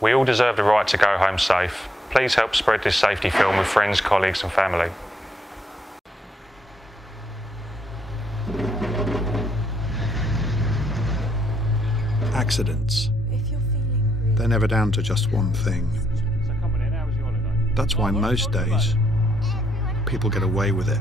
We all deserve the right to go home safe. Please help spread this safety film with friends, colleagues, and family. Accidents. They're never down to just one thing. That's why most days people get away with it.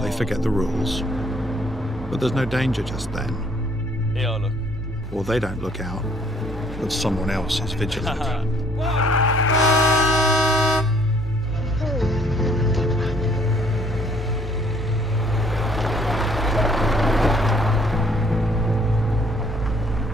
They forget the rules. But there's no danger just then. Or they don't look out, but someone else is vigilant.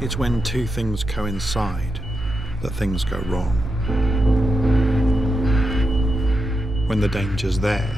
It's when two things coincide that things go wrong. When the danger's there,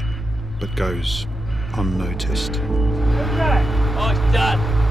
but goes unnoticed. Oh, it's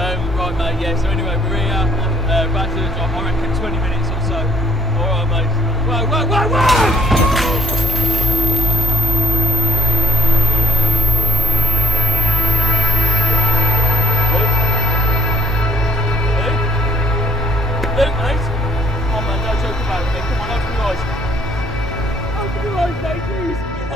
Um, right, mate, yeah, so anyway, we're here. Uh, back to the job, I reckon 20 minutes or so. All right, mate. Whoa, whoa, whoa, whoa!